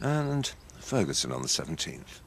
And Ferguson on the 17th.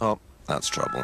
Oh, that's trouble.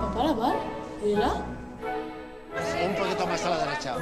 Papá, la ¿Mira? Un poquito más a la derecha.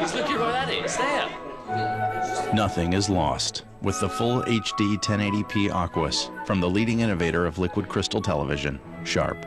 He's looking right at it. It's there. Nothing is lost with the full HD 1080p AQUOS from the leading innovator of liquid crystal television, Sharp.